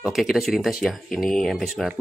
Oke, kita syuting tes ya. Ini MP900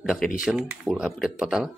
Dark Edition full upgrade total.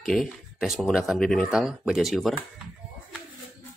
Oke, tes menggunakan BB metal baja silver.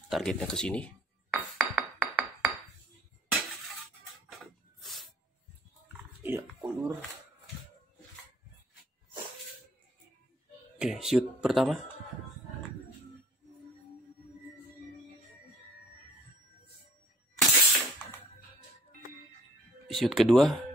Targetnya ke sini. Iya, mundur. Oke, shoot pertama. Shoot kedua.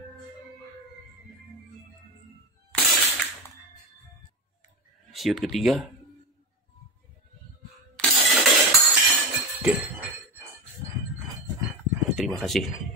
Shoot ketiga. Oke. Terima kasih.